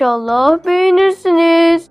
İnşallah beğenirsiniz.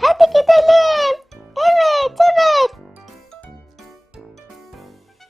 Hadi gidelim. Evet evet.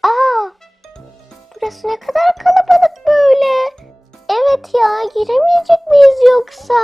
Aa burası ne kadar kalabalık böyle. Evet ya giremeyecek miyiz yoksa?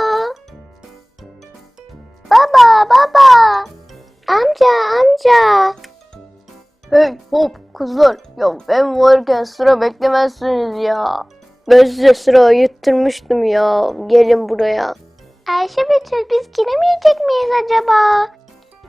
Baba baba. Amca amca. Hey hop kızlar ya ben varken sıra beklemezsiniz ya. Ben size sıra ayırttırmıştım ya. Gelin buraya. Ayşe Betül biz giremeyecek miyiz acaba?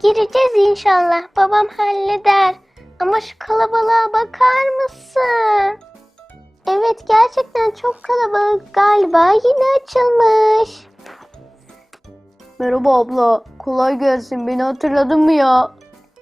Gireceğiz inşallah. Babam halleder. Ama şu kalabalığa bakar mısın? Evet gerçekten çok kalabalık galiba yine açılmış. Merhaba abla. Kolay gelsin. Beni hatırladın mı ya?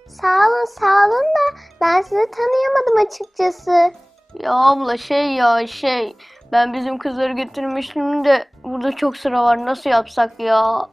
Sağ olun sağ olun da ben sizi tanıyamadım açıkçası. Ya abla şey ya şey. Ben bizim kızları getirmiştim de burada çok sıra var. Nasıl yapsak ya?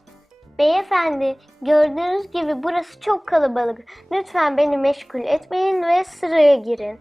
Beyefendi gördüğünüz gibi burası çok kalabalık. Lütfen beni meşgul etmeyin ve sıraya girin.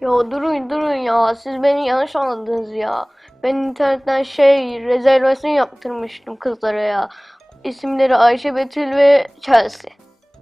Ya durun durun ya. Siz beni yanlış anladınız ya. Ben internetten şey rezervasyon yaptırmıştım kızlara ya. İsimleri Ayşe Betül ve Chelsea.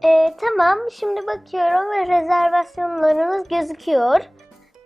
Ee, tamam şimdi bakıyorum ve rezervasyonlarınız gözüküyor.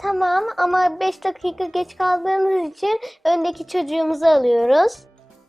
Tamam ama 5 dakika geç kaldığınız için öndeki çocuğumuzu alıyoruz.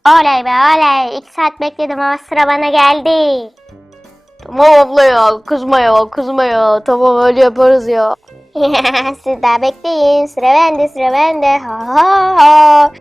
Oley be oley 2 saat bekledim ama sıra bana geldi. Tamam abla ya kızma ya kızma ya. Tamam öyle yaparız ya. Siz daha bekleyin sıra bende sıra bende. Ha ha ha.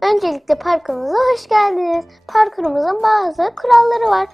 Öncelikle parkurumuza hoş geldiniz. Parkurumuzun bazı kuralları var.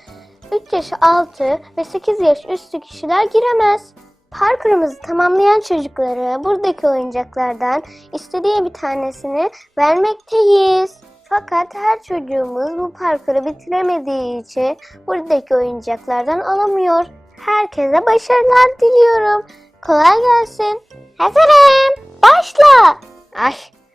3 yaş altı ve 8 yaş üstü kişiler giremez. Parkurumuzu tamamlayan çocuklara buradaki oyuncaklardan istediği bir tanesini vermekteyiz. Fakat her çocuğumuz bu parkuru bitiremediği için buradaki oyuncaklardan alamıyor. Herkese başarılar diliyorum. Kolay gelsin. Hazırım. Başla. Ay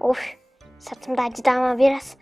of sırtım da acıdı ama biraz.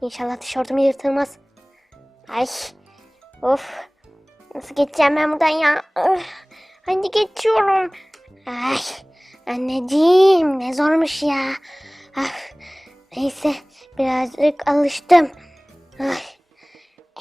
İnşallah tişörtüm yırtılmaz. Ay of nasıl geçeceğim ben buradan ya. Hadi geçiyorum. Ay anneciğim ne zormuş ya. Ah, neyse birazcık alıştım. Ay,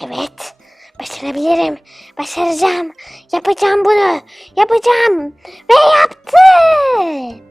evet başarabilirim. Başaracağım. Yapacağım bunu. Yapacağım. Ve yaptım.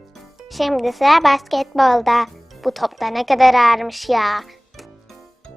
Şimdi sıra basketbolda. Bu top da ne kadar ağırmış ya.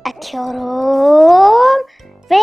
Atıyorum. Ve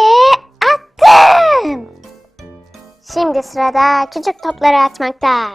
attım. Şimdi sırada küçük topları atmakta.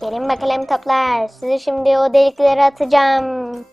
Gelin bakalım toplar. Sizi şimdi o deliklere atacağım.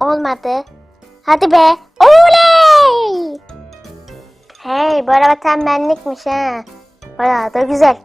Olmadı. Hadi be. Oley! Hey bu araba tam benlikmiş ha. Bayağı da güzel.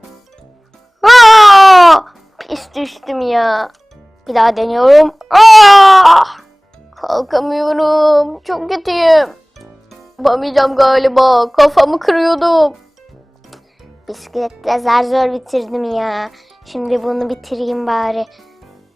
Aa! Pis düştüm ya. Bir daha deniyorum. Aa! Kalkamıyorum. Çok kötüyüm. Yapamayacağım galiba. Kafamı kırıyordum. Bisikletle zar zor bitirdim ya. Şimdi bunu bitireyim bari.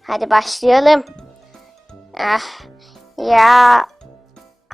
Hadi başlayalım. Ah ya.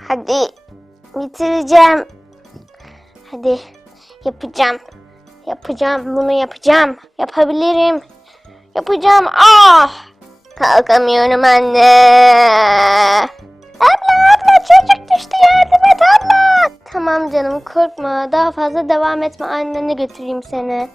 Hadi bitireceğim. Hadi yapacağım. Yapacağım bunu yapacağım. Yapabilirim. Yapacağım. Ah! Kalkamıyorum anne. Abla abla çocuk düştü yardım et abla. Tamam canım korkma daha fazla devam etme annene götüreyim seni.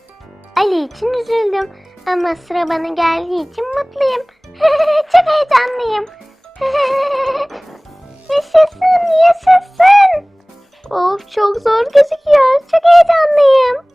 Ali için üzüldüm ama sıra bana geldiği için mutluyum. Çok heyecanlıyım. yaşasın yaşasın. Of çok zor gözüküyor çok heyecanlıyım.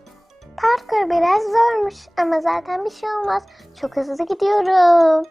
Parkur biraz zormuş ama zaten bir şey olmaz. Çok hızlı gidiyorum.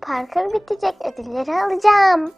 Parkur bitecek ödülleri alacağım.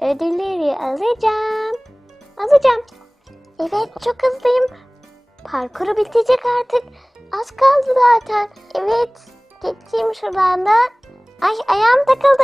Ödülleri alacağım. Alacağım. Evet çok hızlıyım. Parkuru bitecek artık. Az kaldı zaten. Evet. Geçeyim şuradan da. Ay ayağım takıldı.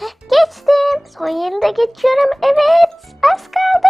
Heh, geçtim. Son yeri de geçiyorum. Evet. Az kaldı.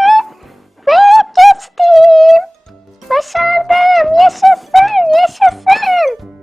Ve geçtim. Başardım. Yaşasın. Yaşasın.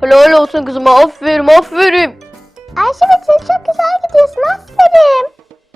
Helal olsun kızıma. Aferin aferin. Ayşe Betül çok güzel gidiyorsun. Aferin.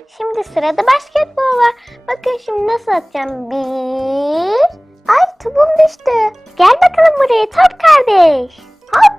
Şimdi sırada basketbol var. Bakın şimdi nasıl atacağım. Bir. Ay topum düştü. Gel bakalım buraya top kardeş. Hop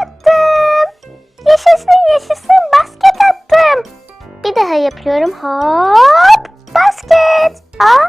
attım. Yaşasın yaşasın basket attım. Bir daha yapıyorum. Hop basket. Aa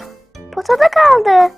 potada kaldı.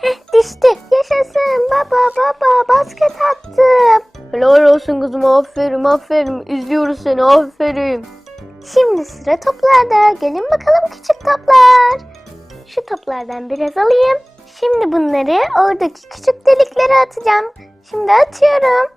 Heh, düştü. Yaşasın baba baba basket attım. Helal olsun kızım aferin aferin. İzliyoruz seni aferin. Şimdi sıra toplarda. Gelin bakalım küçük toplar. Şu toplardan biraz alayım. Şimdi bunları oradaki küçük deliklere atacağım. Şimdi atıyorum.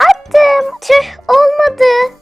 Attım. Tüh olmadı.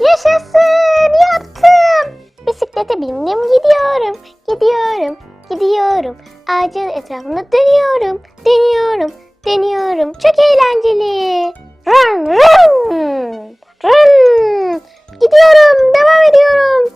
Yaşasın yaptım. Bisiklete bindim gidiyorum. Gidiyorum. Gidiyorum. Ağacın etrafında dönüyorum. Dönüyorum. Dönüyorum. Çok eğlenceli. Run run. Run. Gidiyorum. Devam ediyorum.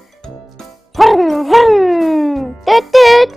Vın vın. Düt düt.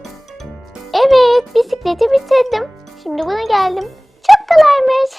Evet bisikleti bitirdim. Şimdi buna geldim. Çok kolaymış.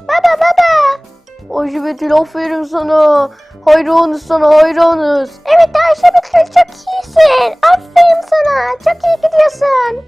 baba baba. Ayşe Betül aferin sana. Hayranız sana hayranız. Evet Ayşe Betül çok iyisin. Aferin sana. Çok iyi gidiyorsun.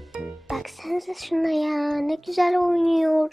Baksanıza şuna ya. Ne güzel oynuyor.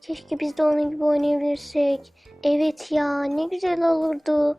Keşke biz de onun gibi oynayabilirsek. Evet ya ne güzel olurdu.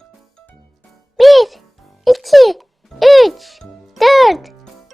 Bir, iki, üç, dört,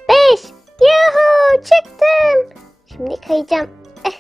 beş. Yuhu çıktım. Şimdi kayacağım. Eh,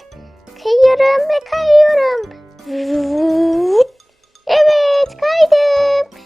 kayıyorum ve kayıyorum. Evet kaydım.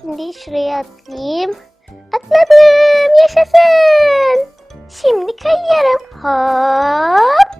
Şimdi şuraya atlayayım. Atladım. Yaşasın. Şimdi kayıyorum. Hop.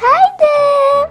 Kaydım.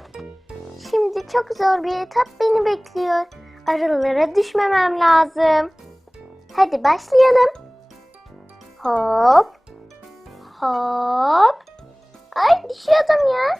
Şimdi çok zor bir etap beni bekliyor. Aralara düşmemem lazım. Hadi başlayalım. Hop. Hop. Ay düşüyordum ya.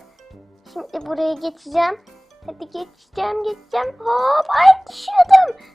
Şimdi buraya geçeceğim. Hadi geçeceğim geçeceğim. Hop. Ay düşüyordum.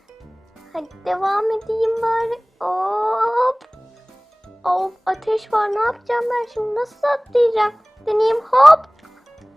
Hadi devam edeyim bari. Hop. Of ateş var. Ne yapacağım ben şimdi? Nasıl atlayacağım? Deneyeyim. Hop.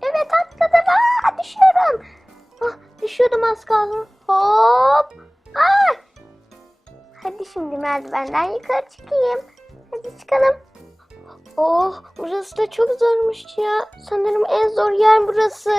Evet atladım. Aa, düşüyorum. Ah, düşüyordum az kalsın. Hop. Şimdi merdivenden yukarı çıkayım. Hadi çıkalım. Oh burası da çok zormuş ya. Sanırım en zor yer burası.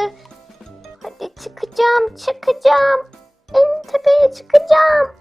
Hadi çıkacağım çıkacağım. En tepeye çıkacağım.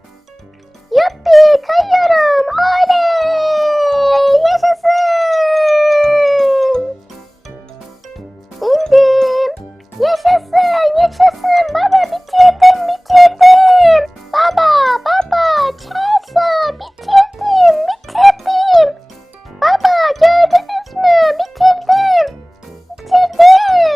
Yuppi kayıyorum. Oley!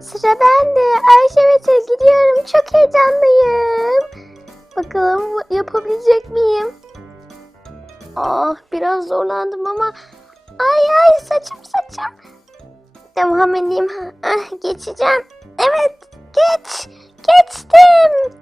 Sıra bende. Ayşe Betül gidiyorum. Çok heyecanlıyım. Bakalım yapabilecek miyim? Ah biraz zorlandım ama ay ay saçım saçım. Devam edeyim. Ah, geçeceğim. Evet geç. Geçtim.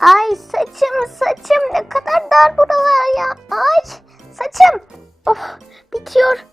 Ay saçım saçım ne kadar dar buralar ya. Ay saçım. Of bitiyor.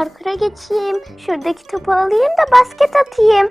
Parkura geçeyim. Şuradaki topu alayım da basket atayım.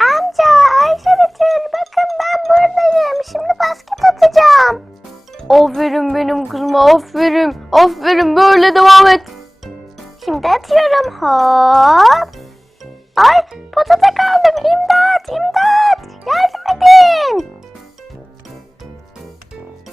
Amca Ayşe Betül bakın ben buradayım. Şimdi basket atacağım. Aferin benim kızıma aferin. Aferin böyle devam et. Şimdi atıyorum hop. Ay potada kaldım imdat imdat yardım edin.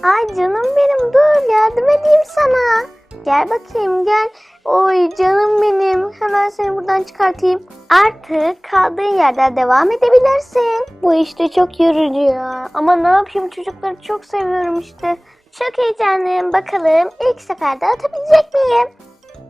Ay canım benim dur yardım edeyim sana. Gel bakayım gel. Oy canım benim. Hemen seni buradan çıkartayım. Artık kaldığın yerden devam edebilirsin. Bu işte çok yorucu ya. Ama ne yapayım çocukları çok seviyorum işte. Çok heyecanlıyım. Bakalım ilk seferde atabilecek miyim?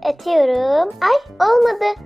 Atıyorum. Ay olmadı.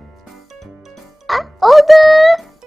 Ah, oldu.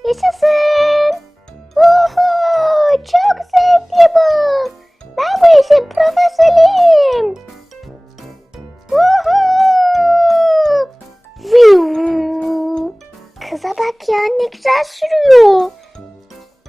Yaşasın. Uhu, çok zevkli bu. Ben bu işin profesörüyüm. Uhu. Bak ya ne güzel sürüyor.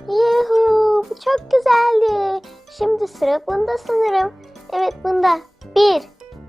Yuhu bu çok güzeldi. Şimdi sıra bunda sanırım. Evet bunda. Bir,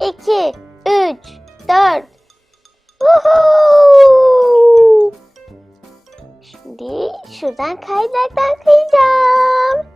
iki, üç, dört. Woohoo! Şimdi şuradan kaydıraktan kayacağım.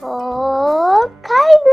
Hop kaydım.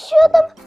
Düşüyordum. Hop.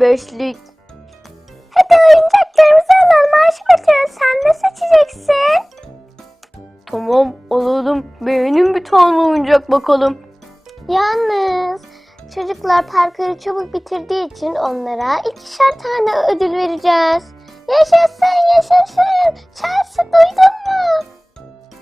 Beşlik. Hadi oyuncaklarımızı alalım Ayşe. Sen ne seçeceksin? Tamam alalım. Beğenin bir tane oyuncak bakalım. Yalnız çocuklar parkuru çabuk bitirdiği için onlara ikişer tane ödül vereceğiz. Yaşasın yaşasın. Chelsea duydun mu?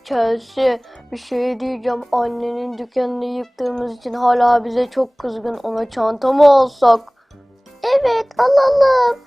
Chelsea bir şey diyeceğim. Annenin dükkanını yıktığımız için hala bize çok kızgın. Ona çanta mı alsak? Evet alalım.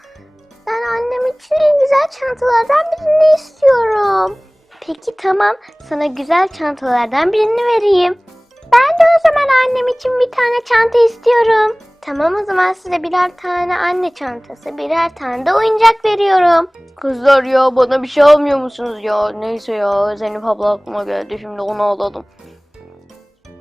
Ben annem için en güzel çantalardan birini istiyorum. Peki tamam sana güzel çantalardan birini vereyim. Ben de o zaman annem için bir tane çanta istiyorum. Tamam o zaman size birer tane anne çantası, birer tane de oyuncak veriyorum. Kızlar ya bana bir şey almıyor musunuz ya? Neyse ya Zeynep abla aklıma geldi. Şimdi onu alalım.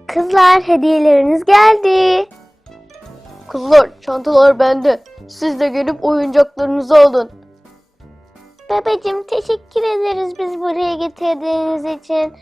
Kızlar hediyeleriniz geldi. Kızlar çantalar bende. Siz de gelip oyuncaklarınızı alın. Babacım teşekkür ederiz biz buraya getirdiğiniz için.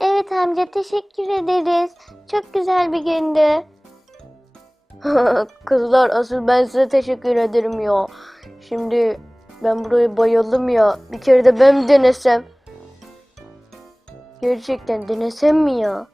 Evet amca teşekkür ederiz. Çok güzel bir gündü. Kızlar asıl ben size teşekkür ederim ya. Şimdi ben buraya bayıldım ya. Bir kere de ben mi denesem? Gerçekten denesem mi ya?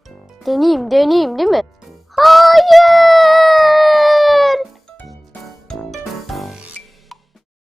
Deneyeyim deneyeyim değil mi? Hayır!